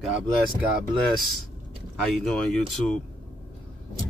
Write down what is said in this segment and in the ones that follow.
God bless, God bless. How you doing, YouTube?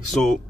So,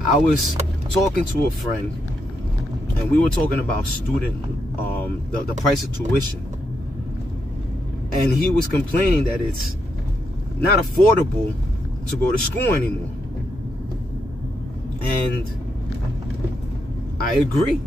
I was talking to a friend, and we were talking about student, um, the, the price of tuition. And he was complaining that it's not affordable to go to school anymore. And I agree.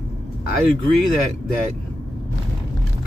I agree that that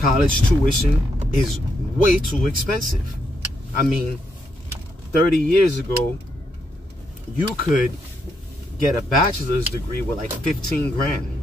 college tuition is way too expensive. I mean, 30 years ago, you could get a bachelor's degree with like 15 grand.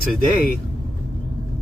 Today,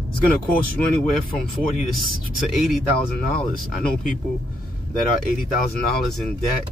it's gonna cost you anywhere from 40 to, to 80,000 dollars. I know people that are 80,000 dollars in debt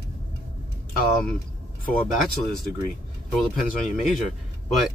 um, for a bachelor's degree. It all depends on your major, but